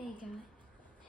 Hey guys,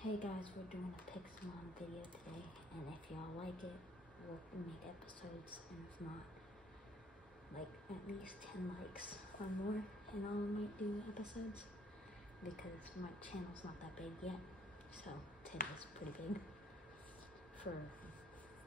hey guys, we're doing a Pixelmon video today, and if y'all like it, we'll make episodes, and if not, like at least 10 likes or more, and I might do episodes, because my channel's not that big yet, so 10 is pretty big for,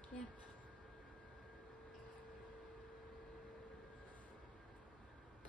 yeah.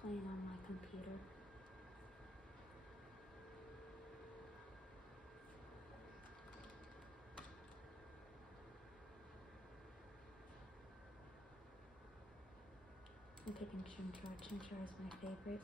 Playing on my computer. I'm picking Chimchar. Chimchar is my favorite.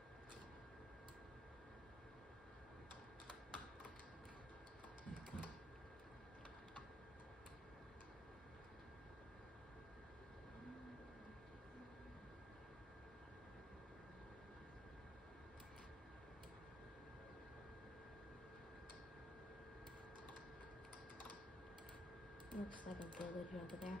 Looks like a village over there.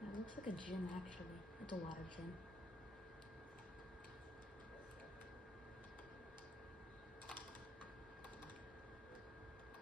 That looks like a gym actually. It's a water gym.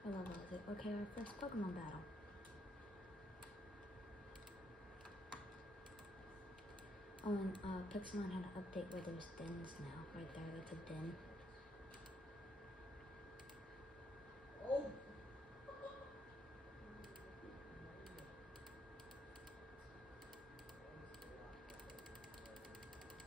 I love it. Okay, our first Pokemon battle. Oh, and uh, Pixelmon had an update where there's dens now. Right there, that's a den.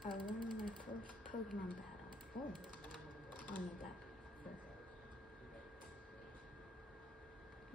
I won my first Pokemon battle. Oh, need that.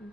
Mm.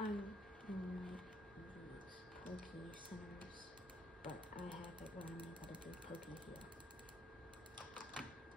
I'm in these Poke centers, but I have it where I'm able to do Poke Heal.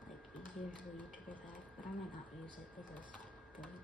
Like usually YouTubers have, but I might not use it because good.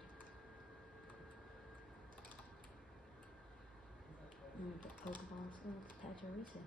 I'm gonna get Pokeballs with Pachirisu.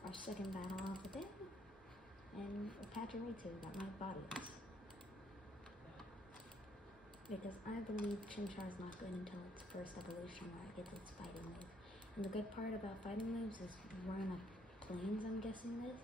Our second battle of the day, and Pachirisu got my body because I believe Chimchar is not good until its first evolution where it gets its fighting move. And the good part about fighting moves is we're in a plains, I'm guessing this,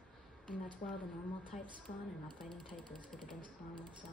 and that's where all the normal types spawn, and my fighting type is good against normal, so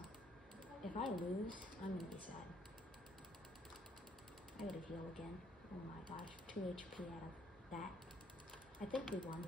if I lose, I'm gonna be sad. I gotta heal again. Oh my gosh, 2 HP out of that. I think we won.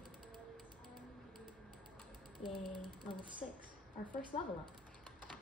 Yay, level 6. Our first level up.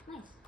Nice.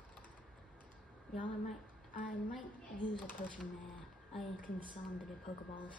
Y'all, I might, I might use a potion there. I can sell them to get Pokeballs.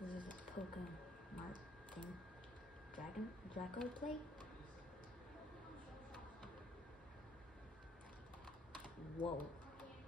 This is a Pokemart thing. Dragon, Draco plate? Whoa,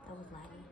that was laggy.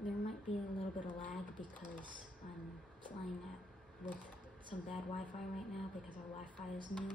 There might be a little bit of lag because I'm playing at, with some bad Wi-Fi right now because our Wi-Fi is new.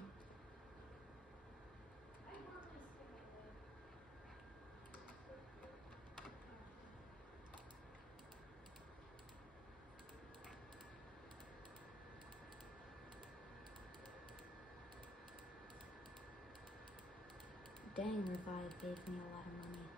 Dang, Revive gave me a lot of money.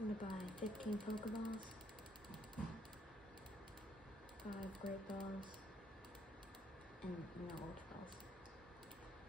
I'm gonna buy 15 Pokeballs, 5 Great Balls, and no Ultra Balls.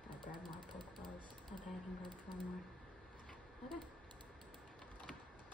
I'll grab more Pokeballs. Okay, I can grab four more. Okay.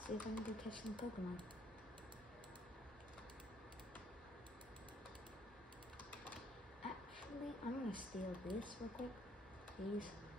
see if I can go catch some Pokemon. Actually, I'm gonna steal this real quick. These.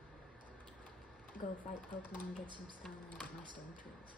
Go fight Pokemon, get some stone, and get my stone tools.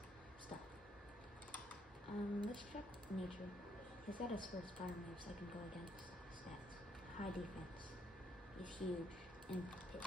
Stuff. Um, let's check nature. He's got his first fire move, so I can go against stats. High defense. He's huge and pitch.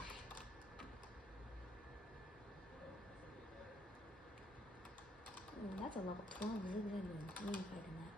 Ooh, that's a level 12 Zigzagoon. We ain't fighting that.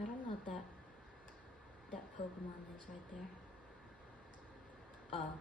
I don't know that Pokemon is right there. Oh.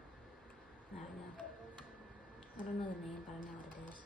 Now I know. I don't know the name, but I know what it is.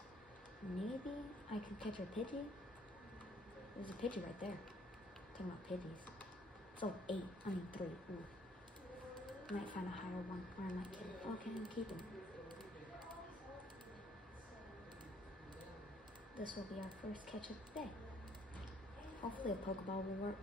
Maybe I can catch a Pidgey? There's a Pidgey right there. talking about Pidgeys. Level 8. I mean 3. Ooh. Might find a higher one, or I might get it. Okay, I'm keeping it. This will be our first catch of the day. Hopefully a Pokeball will work.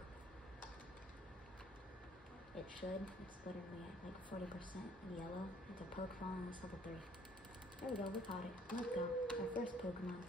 It should. It's literally at like 40% yellow. It's a Pokeball and it's level 3. There we go, we caught it. Let's go. Our first Pokemon.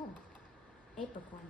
Oh, Apricorn.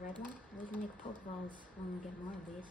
Red one? We can make Pokeballs when we get more of these.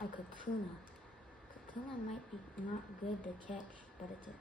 A Kakuna. Kakuna might be not good to catch, but it's a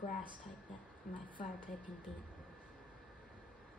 grass type that my fire type can beat.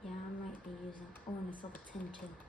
Yeah, I might be using. Oh, and it's level 10 too.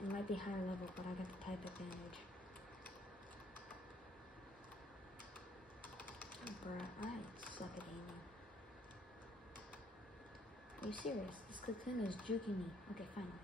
It might be higher level, but I got the type advantage. Bruh, I suck at aiming. Are you serious? This cocoon is juking me. Okay, finally.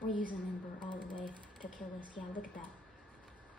We're using Ember all the way to kill this. Yeah, look at that.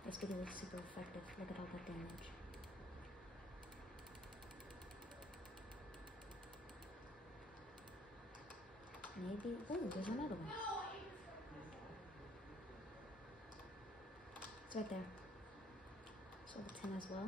It's because it's super effective. Look at all that damage. Maybe. Oh, there's another one. It's right there. So the 10 as well.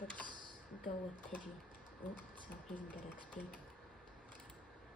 Let's go with Pidgey. Oh, so he can get XP.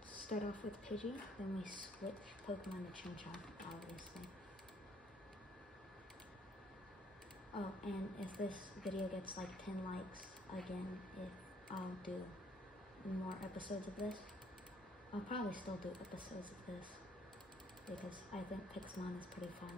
Start off with Pidgey, then we switch Pokemon to Chimchar, obviously. Oh, and if this video gets like 10 likes, again, if I'll do more episodes of this, I'll probably still do episodes of this because I think Pixelmon is pretty fun.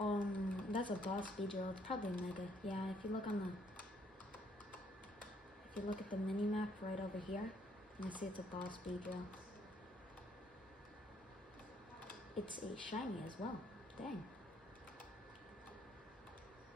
Um, that's a boss drill. It's probably mega. Yeah, if you look on the, if you look at the mini map right over here, you can see it's a boss drill. It's a shiny as well. Dang.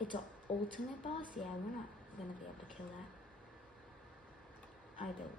It's an ultimate boss? Yeah, we're not gonna be able to kill that. Either,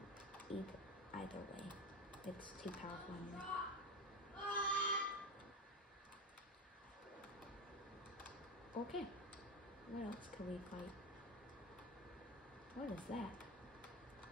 either, either way. It's too powerful. Okay. What else can we fight? What is that?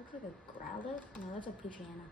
Looks like a Growlithe? No, that's a Poochyena.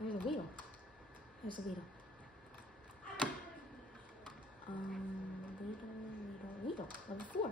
There's a Weedle. There's a Weedle. Um, Weedle, Weedle, Weedle. Level 4.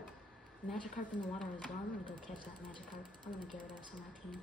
Magikarp in the water as well. I'm gonna go catch that Magikarp. I'm gonna Gyarados of my team.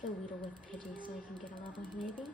Kill Weedle with Pidgey so he can get a level, maybe?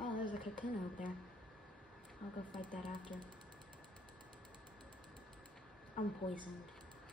Oh, there's a Cocoon over there. I'll go fight that after. I'm poisoned,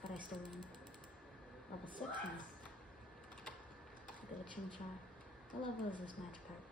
but I still win. Level 6 now. Look at the Chimchar. What level is this Magikarp?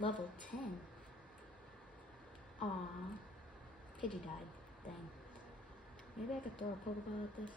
Level 10? Aww. Pidgey died. Dang. Maybe I could throw a Pokeball at this.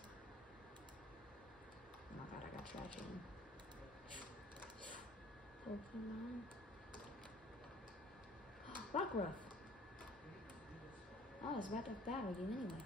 Oh my god, I got tragedy. Pokemon. Rockruff. Oh, I was about to battle you anyway.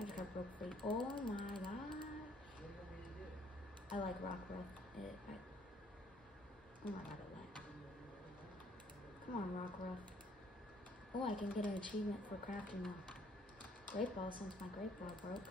Magikarp broke free. Oh my gosh. I like Rockruff. It, I, oh my god, it went. Come on, Rockruff. Oh, I can get an achievement for crafting now. Great Ball since my Great Ball broke.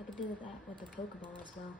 I could do that with the Pokeball as well.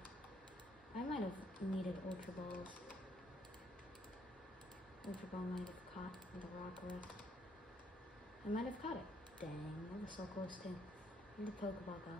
I might have needed Ultra Balls. Ultra Ball might have caught the Rockruff. I might have caught it. Dang, that was so close too. Where'd the Pokeball go?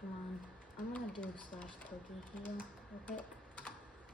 Come on. I'm gonna do slash Poke heal real quick.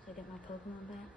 So I get my Pokemon back.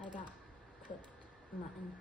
I got cooked mutton.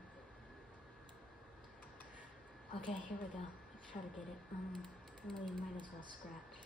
Okay, here we go. Let's try to get it. Um, well, you might as well scratch.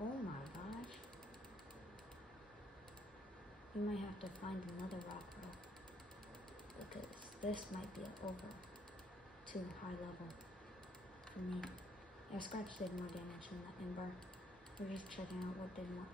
Oh my gosh. You might have to find another rock roll. Because this might be over too high level for me. Yeah, Scratch did more damage than the Ember. We're just checking out what did more.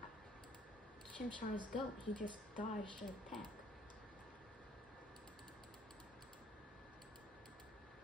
Chimchar's goat, he just dodged an attack.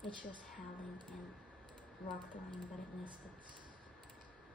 It's just howling and rock throwing, but it missed its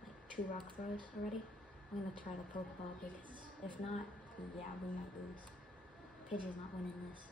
like two rock throws already. I'm gonna try the Pokeball because if not, yeah, we might lose. Pidgey's not winning this,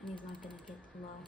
and he's not gonna get low.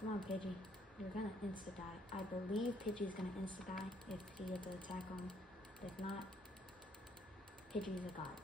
Come on, Pidgey. You're gonna insta die. I believe Pidgey's gonna insta die if he gets an attack on. If not, Pidgey's a god.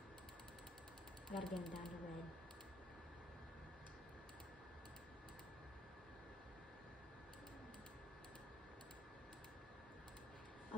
Gotta get him down to red.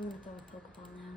I'm gonna throw a Pokeball now.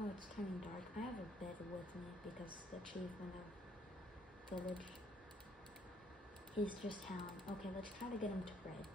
Oh, it's turning dark. I have a bed with me because the achievement of village. He's just howling. Okay, let's try to get him to red.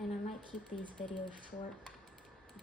And I might keep these videos short.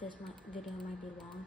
This might, video might be long.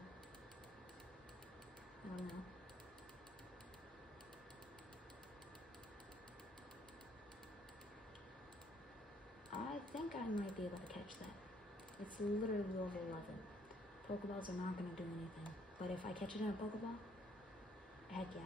I think I might be able to catch that. It's literally level 11. Pokeballs are not going to do anything. But if I catch it in a Pokeball, heck yeah.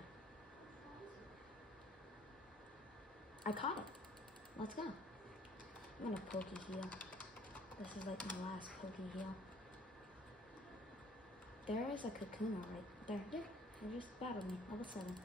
I caught it. Let's go. I'm gonna Poke heal. This is like my last Poke heal. There is a Kakuna right there. Yeah, they just battled me. Level 7.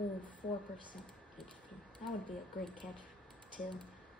Oh, 4% HP. That would be a great catch too.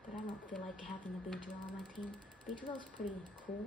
But I don't feel like having a Beedrill on my team. Beedrill's pretty cool.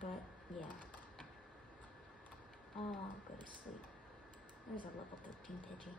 But, yeah. Oh, go to sleep. There's a level 13 Pidgey.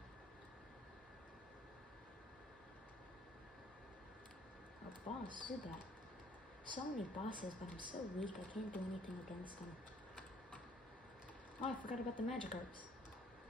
A boss, Zubat. So many bosses, but I'm so weak I can't do anything against them. Oh, I forgot about the magic Magikarps.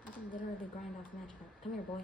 I can literally grind off Magikarp. Come here, boy.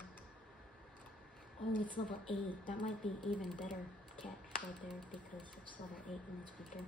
Oh, it's level 8. That might be even better catch right there because it's level 8 and it's weaker.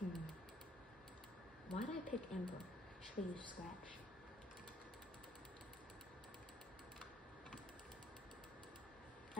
Hmm. Why did I pick Ember? Should I use Scratch?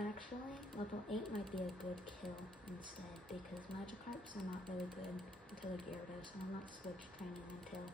Actually, level 8 might be a good kill instead because Magikarps are not really good until like Gyarados, and I'm not switch training until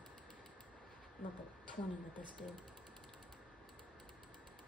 level 20 with this dude.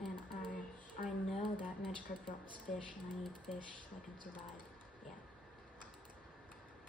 And I I know that Magikarp drops fish and I need fish so I can survive. Yeah.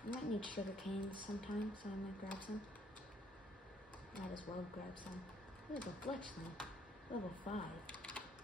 I might need sugar canes sometime, so I might grab some. Might as well grab some. There's a Fletchling. Level 5.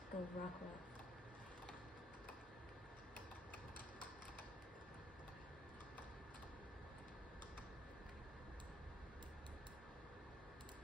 Go Rockruff.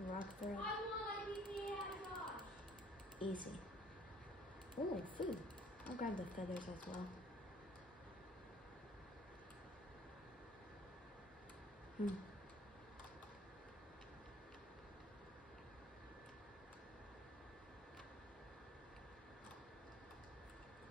Rock throw. Easy. Oh, food. I'll grab the feathers as well. Hmm.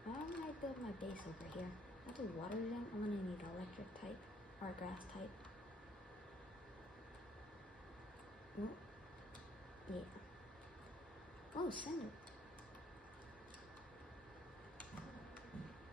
I might I build my base over here. That's a water gem. I'm gonna need electric type or grass type. Oh, yeah. Oh, cinder.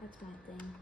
That's my thing.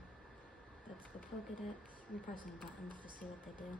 That's the Pokedex. I'm pressing buttons to see what they do.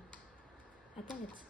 I think it's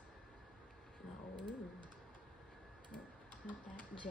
no, no not that J.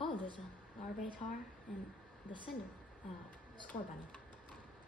Oh, there's a Larvitar and the Cinder uh, Scorbunny.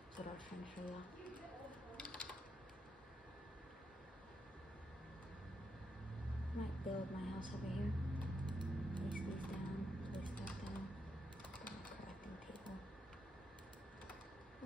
That's what I was trying to show you. Might build my house over here. Place these down. Place that down. Got my crafting table.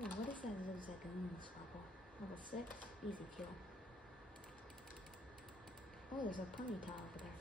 What is that Zigzagoons level? Level 6? Easy kill. Oh, there's a Ponyta over there.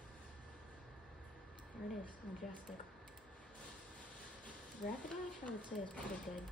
There it is, majestic. Rapid Rapidash, I would say, is pretty good.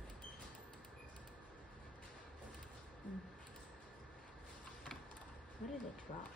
Hmm. What did it drop?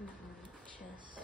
Not on chest.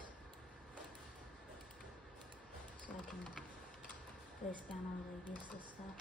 So I can place down all the useless stuff.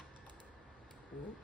Ooh.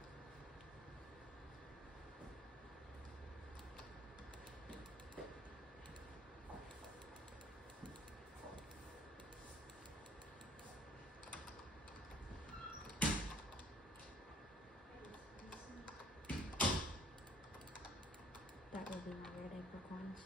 That will be my red apricorns.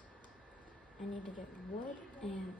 I need to get wood and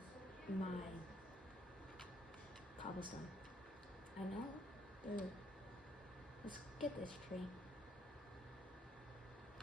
my cobblestone. I know. Dude. Let's get this tree.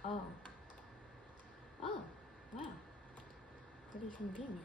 Oh. Oh, wow. Pretty convenient.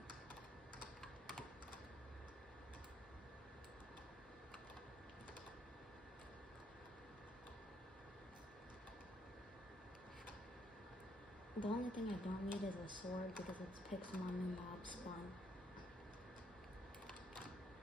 The only thing I don't need is a sword because it's Pixelmon new mob spawn.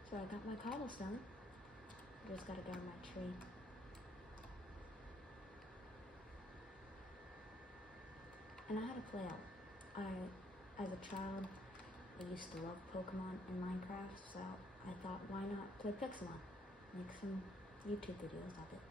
So I got my cobblestone. I Just gotta go to my tree. And I had a play. I, as a child, I used to love Pokemon and Minecraft, so I thought, why not play Pixelmon? Make some YouTube videos of it.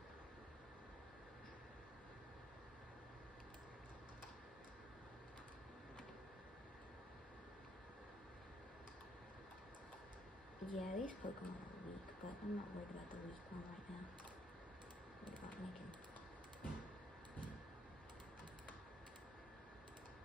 Yeah, these Pokemon are weak, but I'm not worried about the weak one right now. About making.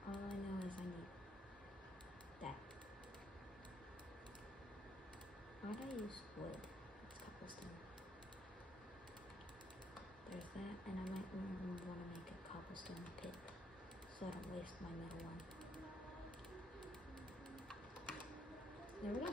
All I know is I need that. Why'd I use wood? It's cobblestone. There's that, and I might want to make a cobblestone pit so I don't waste my metal one. There we go.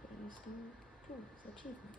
Getting stone tools achievement.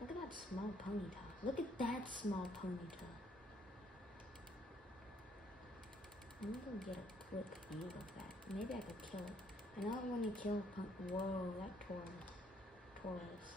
Look at that small Ponyta. Look at that small Ponyta. I'm gonna get a quick view of that. Maybe I could kill it. I know when you kill pon- Whoa, that Tauros. Tauros.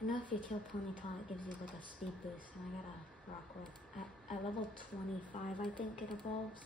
I know if you kill Ponyta, it gives you like a speed boost, and I gotta Rockruff. At, at level 25, I think it evolves.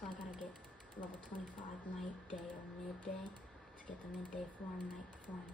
So I gotta get level 25 night, day, or midday to get the midday form, night form,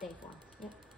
day form. Yep.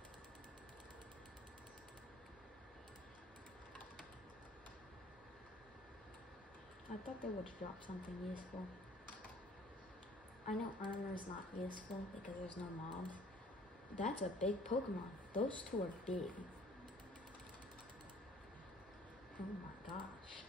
I thought they would drop something useful. I know armor is not useful because there's no mobs. That's a big Pokemon. Those two are big. Oh my gosh.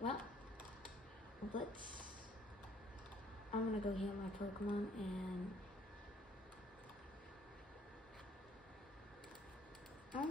Well, let's. I'm gonna go heal my Pokemon and.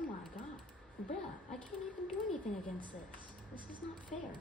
Oh my god. Bruh, I can't even do anything against this. This is not fair.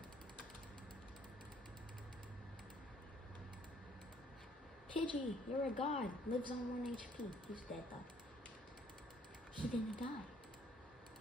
Pidgey, you're a god. Lives on 1 HP. He's dead though. He didn't die.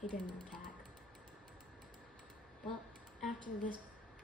He didn't attack. Well, after this,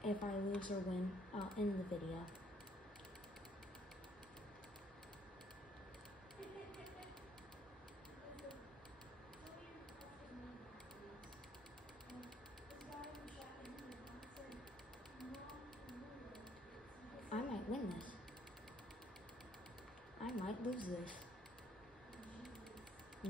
if I lose or win, I'll end the video. I might win this. I might lose this.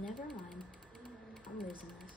Never mind. I'm losing this.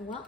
Well,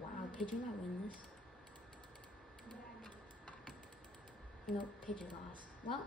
wow, Pidgey might win this. Nope, Pidgey lost. Well,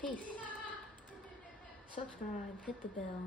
peace. Subscribe, hit the bell,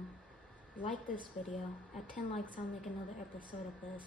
like this video. At 10 likes, I'll make another episode of this.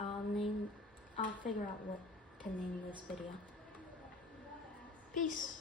I'll name, I'll figure out what to name this video. Peace.